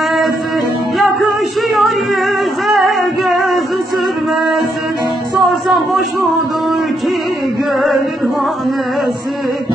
sürmesi Yakışıyor yüze gözü sürmesi Sorsam boş mudur ki gönül hanesi?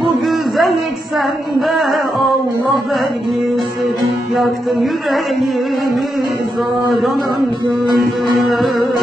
Bu güzellik sende Allah vergisi. Yaktın yüreğimi zaranın kızı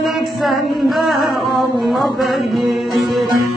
güzellik sende Allah vergisi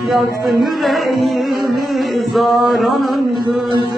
Yaktın yüreğimi zaranın kızı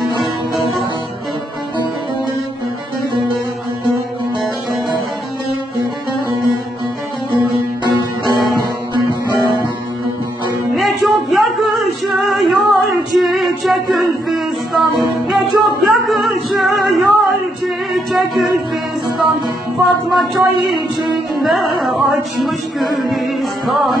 çiçek fistan Fatma çay içinde açmış gülistan.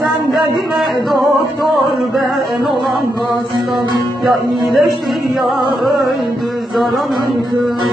Sen dedime doktor ben olan hastam. Ya iyileştir ya öldü zaranın kızı.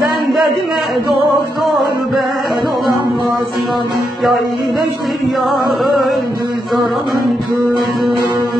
Sen dedime doktor ben olamazsam Ya iyileştir ya öldü zaranın kızı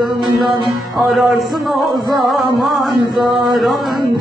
kabrından Ararsın o zaman zaran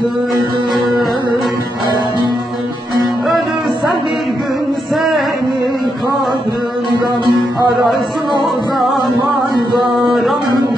Ölürsen bir gün senin kabrından Ararsın o zaman zaranı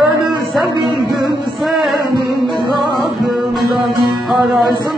Ölürsen bir gün senin kabrından Ararsın